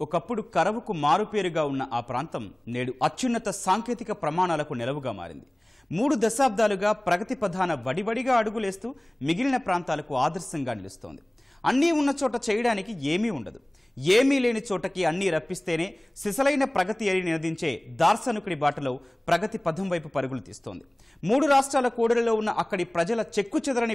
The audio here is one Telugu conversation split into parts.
ఒకప్పుడు కరవుకు మారుపేరుగా ఉన్న ఆ ప్రాంతం నేడు అత్యున్నత సాంకేతిక ప్రమాణాలకు నెలవుగా మారింది. మూడు దశాబ్దాలుగా ప్రగతి ప్రధాన వడివడిగా అడుగులేస్తూ మిగిలిన ప్రాంతాలకు ఆదర్శంగా నిలుస్తోంది. అన్నీ ఉన్న చోట చేయడానికి ఏమీ ఉండదు. ఏమీ లేని చోటకి అన్నీ రప్పిస్తేనే సిసలైన ప్రగతి అని నినదించే దార్శనికుడి బాటలో ప్రగతి పథం వైపు పరుగులు తీస్తోంది. మూడు రాష్ట్రాల కూడలిలో ఉన్న అక్కడి ప్రజల చెక్కు చెదరని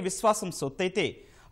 విశ్వాసం సొత్తైతే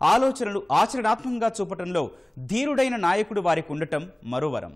ఆలోచనలు ఆచరణాత్మకంగా చూపటంలో ధీరుడైన నాయకుడు వారికి ఉండటం మరోవరం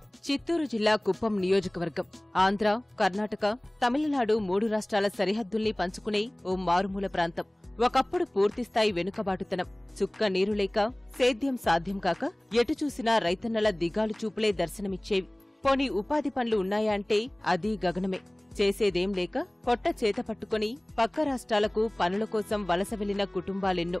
చిత్తూరు జిల్లా కుప్పం నియోజకవర్గం. ఆంధ్ర కర్ణాటక తమిళనాడు మూడు రాష్ట్రాల సరిహద్దుల్ని పంచుకునే ఓ మారుమూల ప్రాంతం. ఒకప్పుడు పూర్తిస్థాయి వెనుకబాటుతనం. చుక్క నీరు లేక సేద్యం సాధ్యం కాక ఎటు చూసినా రైతన్నల దిగాలు చూపులే దర్శనమిచ్చేవి. పోనీ ఉపాధి పనులు ఉన్నాయా అంటే అది గగనమే. చేసేదేం లేక పొట్ట చేత పట్టుకుని పక్క రాష్ట్రాలకు పనుల కోసం వలస వెళ్ళిన కుటుంబాలెన్నో.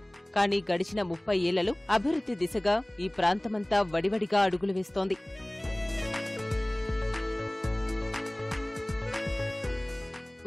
కానీ గడిచిన ముప్పై ఏళ్ళలో అభివృద్ధి దిశగా ఈ ప్రాంతమంతా వడివడిగా అడుగులు వేస్తోంది.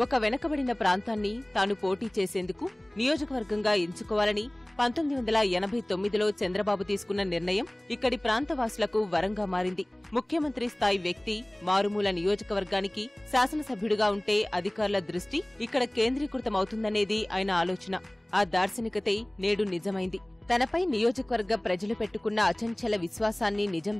ఒక వెనకబడిన ప్రాంతాన్ని తాను పోటీ చేసేందుకు నియోజకవర్గంగా ఎంచుకోవాలని పంతొమ్మిది వందల ఎనభై తొమ్మిదిలో చంద్రబాబు తీసుకున్న నిర్ణయం ఇక్కడి ప్రాంతవాసులకు వరంగా మారింది. ముఖ్యమంత్రి స్థాయి వ్యక్తి మారుమూల నియోజకవర్గానికి శాసనసభ్యుడిగా ఉంటే అధికారుల దృష్టి ఇక్కడ కేంద్రీకృతమవుతుందనేది ఆయన ఆలోచన. ఆ దార్శనికతే నేడు నిజమైంది. తనపై నియోజకవర్గ ప్రజలు పెట్టుకున్న అచంచల విశ్వాసాన్ని నిజం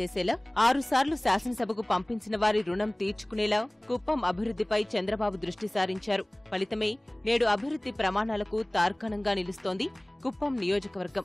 చేసేలా ఆరుసార్లు శాసనసభకు పంపించిన వారి రుణం తీర్చుకునేలా కుప్పం అభివృద్ధిపై చంద్రబాబు దృష్టి సారించారు. ఫలితమే నేడు అభివృద్ధి ప్రమాణాలకు తార్కాణంగా నిలుస్తోంది కుప్పం నియోజకవర్గం.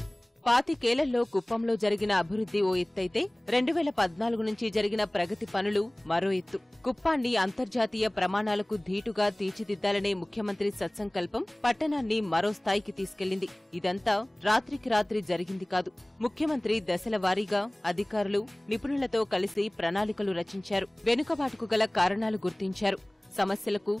పాతికేళ్ళలో కుప్పంలో జరిగిన అభివృద్ధి ఓ ఎత్తైతే రెండు వేల పద్నాలుగు నుంచి జరిగిన ప్రగతి పనులు మరో ఎత్తు. కుప్పాన్ని అంతర్జాతీయ ప్రమాణాలకు ధీటుగా తీర్చిదిద్దాలనే ముఖ్యమంత్రి సత్సంకల్పం పట్టణాన్ని మరో స్థాయికి తీసుకెళ్ళింది ఇదంతా రాత్రికి రాత్రి జరిగింది కాదు. ముఖ్యమంత్రి దశల వారీగా అధికారులు నిపుణులతో కలిసి ప్రణాళికలు రచించారు. వెనుకబాటుకు గల కారణాలు గుర్తించారు. సమస్యలకు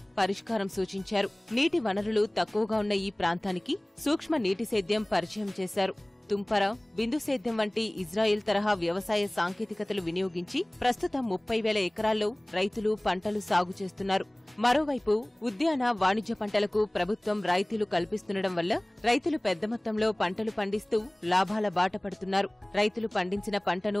పరిష్కారం సూచించారు. నీటి వనరులు తక్కువగా ఉన్న ఈ ప్రాంతానికి సూక్ష్మ నీటి సేద్యం పరిచయం చేశారు. తుంపర బిందు సేద్యం వంటి ఇజ్రాయెల్ తరహా వ్యవసాయ సాంకేతికతలు వినియోగించి ప్రస్తుతం ముప్పై వేల ఎకరాల్లో రైతులు పంటలు సాగు చేస్తున్నారు. మరోవైపు ఉద్యాన వాణిజ్య పంటలకు ప్రభుత్వం రాయితీలు కల్పిస్తుండడం వల్ల రైతులు పెద్ద మొత్తంలో పంటలు పండిస్తూ లాభాల బాట పడుతున్నారు. రైతులు పండించిన పంటను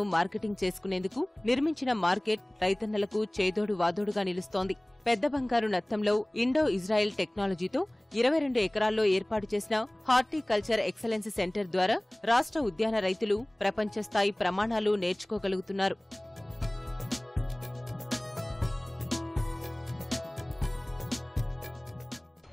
మార్కెటింగ్ చేసుకునేందుకు నిర్మించిన మార్కెట్ రైతన్నలకు చేదోడు వాదోడుగా నిలుస్తోంది. పెద్ద బంగారు నత్తంలో ఇండో ఇజ్రాయెల్ టెక్నాలజీతో ఇరవై రెండు ఎకరాల్లో ఏర్పాటు చేసిన హార్టికల్చర్ ఎక్సలెన్స్ సెంటర్ ద్వారా రాష్ట్ర ఉద్యాన రైతులు ప్రపంచ స్థాయి ప్రమాణాలు నేర్చుకోగలుగుతున్నారు.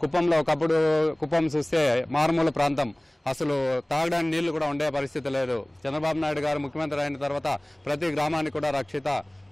కుప్పంలో ఒకప్పుడు కుప్పం చూస్తే మారుమూల ప్రాంతం. అసలు తాగడానికి నీళ్ళు కూడా ఉండే పరిస్థితి లేదు. చంద్రబాబు నాయుడు గారు ముఖ్యమంత్రి అయిన తర్వాత ప్రతి గ్రామానికి కూడా రక్షిత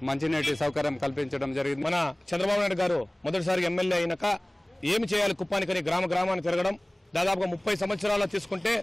మంచినీటి సౌకర్యం కల్పించడం జరిగింది. మన చంద్రబాబు నాయుడు గారు మొదటిసారి ఎమ్మెల్యే అయినాక ఏమి చేయాలి కుప్పానికని గ్రామ గ్రామాన్ని తిరగడం దాదాపుగా ముప్పై సంవత్సరాలు తీసుకుంటే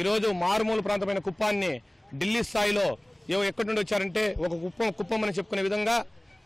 ఈరోజు మారుమూల ప్రాంతమైన కుప్పాన్ని ఢిల్లీ స్థాయిలో ఏవో ఎక్కడి నుండి వచ్చారంటే ఒక కుప్పం కుప్పం అని చెప్పుకునే విధంగా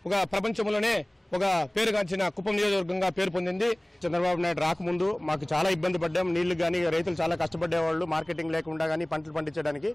ఒక ప్రపంచంలోనే ఒక పేరుగాంచిన కుప్పం నియోజకవర్గంగా పేరు పొందింది. చంద్రబాబు నాయుడు రాకముందు మాకు చాలా ఇబ్బంది పడ్డాం. నీళ్ళు కానీ రైతులు చాలా కష్టపడేవాళ్ళు. మార్కెటింగ్ లేకుండా కానీ పంటలు పండించడానికి.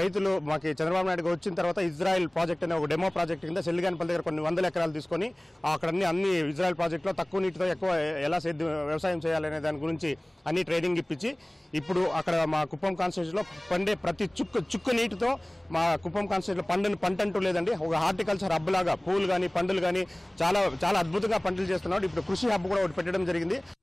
రైతులు మాకు చంద్రబాబు నాయుడు వచ్చిన తర్వాత ఇజ్రాయెల్ ప్రాజెక్ట్ అనే ఒక డెమో ప్రాజెక్ట్ కింద సెల్లిగానిపల్లి దగ్గర కొన్ని వందల ఎకరాలు తీసుకొని అక్కడ అన్ని అన్ని ఇజ్రాయెల్ ప్రాజెక్టులో తక్కువ నీటితో ఎక్కువ ఎలా సేద్యం వ్యవసాయం చేయాలనే దాని గురించి అన్ని ట్రైనింగ్ ఇప్పించి ఇప్పుడు అక్కడ మా కుప్పం కాన్స్టిట్యూన్సీలో పండే ప్రతి చుక్కు చుక్కు నీటితో మా కుప్పం కాన్స్టిట్యూన్సీలో పండని పంట అంటూ లేదండి. ఒక హార్టికల్చర్ హబ్ లాగా పూలు కానీ పండులు కానీ చాలా చాలా అద్భుతంగా పంటలు చేస్తున్నాడు. ఇప్పుడు కృషి హబ్ కూడా ఒకటి పెట్టడం జరిగింది.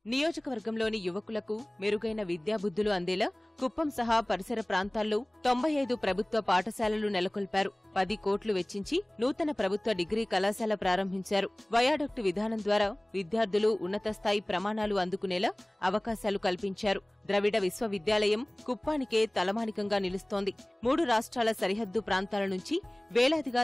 నియోజకవర్గంలోని యువకులకు మెరుగైన విద్యాబుద్ధులు అందేలా కుప్పం సహా పరిసర ప్రాంతాల్లో తొంభై ఐదు ప్రభుత్వ పాఠశాలలు నెలకొల్పారు. పది కోట్లు వెచ్చించి నూతన ప్రభుత్వ డిగ్రీ కళాశాల ప్రారంభించారు. వయాడక్టు విధానం ద్వారా విద్యార్థులు ఉన్నత స్థాయి ప్రమాణాలు అందుకునేలా అవకాశాలు కల్పించారు. ద్రవిడ విశ్వవిద్యాలయం కుప్పానికే తలమానికంగా నిలుస్తోంది. మూడు రాష్ట్రాల సరిహద్దు ప్రాంతాల నుంచి వేలాదిగా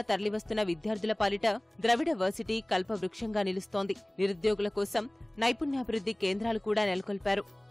తరలివస్తున్న విద్యార్థుల పాలిట ద్రవిడ వర్సిటీ కల్పవృక్షంగా నిలుస్తోంది. నిరుద్యోగుల కోసం నైపుణ్యాభివృద్ది కేంద్రాలు కూడా నెలకొల్పారు.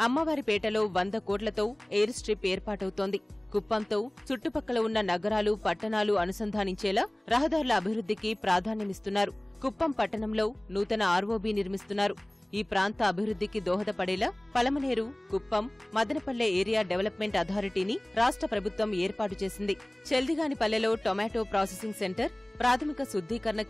అమ్మవారిపేటలో వంద కోట్లతో ఎయిర్ స్ట్రిప్ ఏర్పాటవుతోంది. కుప్పంతో చుట్టుపక్కల ఉన్న నగరాలు పట్టణాలు అనుసంధానించేలా రహదారుల అభివృద్ధికి ప్రాధాన్యమిస్తున్నారు. కుప్పం పట్టణంలో నూతన ఆర్ఓబీ నిర్మిస్తున్నారు. ఈ ప్రాంత అభివృద్ధికి దోహదపడేలా పలమనేరు కుప్పం మదనపల్లె ఏరియా డెవలప్మెంట్ అథారిటీని రాష్ట్ర ప్రభుత్వం ఏర్పాటు చేసింది. చెల్దిగానిపల్లెలో టొమాటో ప్రాసెసింగ్ సెంటర్ ప్రాథమిక శుద్ధీకరణ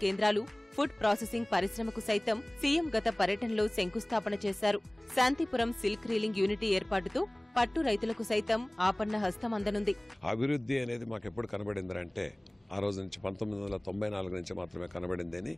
కేంద్రాలు ఫుడ్ ప్రాసెసింగ్ పరిశ్రమకు సైతం సీఎం గత పర్యటనలో శంకుస్థాపన చేశారు. శాంతిపురం సిల్క్ రీలింగ్ యూనిటీ ఏర్పాటుతో పట్టు రైతులకు సైతం ఆపన్న హస్తం అందనుంది. అభివృద్ధి అనేది మాకు ఎప్పుడు కనబడిందంటే ఆ రోజు నుంచి పంతొమ్మిది వందల తొంభై నాలుగు నుంచి మాత్రమే కనబడింది అని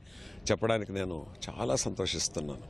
చెప్పడానికి నేను చాలా సంతోషిస్తున్నాను.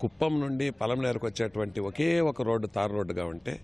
కుప్పం నుండి పలమనేరుకు వచ్చేటువంటి ఒకే ఒక రోడ్డు తార్ రోడ్డుగా ఉంటే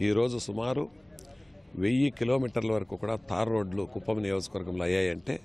ఈరోజు సుమారు వెయ్యి కిలోమీటర్ల వరకు కూడా తార్ రోడ్లు కుప్పం నియోజకవర్గంలో అయ్యాయంటే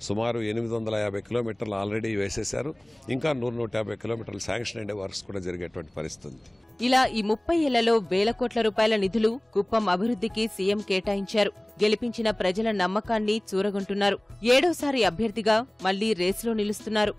సుమారు ఎనిమిది వందల యాభై కిలోమీటర్లు ఆల్రెడీ వేసేశారు. ఇంకా నూరు నూట యాభై కిలోమీటర్లు శాంక్షన్ అయ్యే వర్క్స్ కూడా జరిగేటువంటి పరిస్థితి ఇలా ఈ ముప్పై ఏళ్ళలో వేల కోట్ల రూపాయల నిధులు కుప్పం అభివృద్ధికి సీఎం కేటాయించారు. గెలిపించిన ప్రజల నమ్మకాన్ని చూరగొంటున్నారు. ఏడోసారి అభ్యర్థిగా మళ్ళీ రేసులో నిలుస్తున్నారు.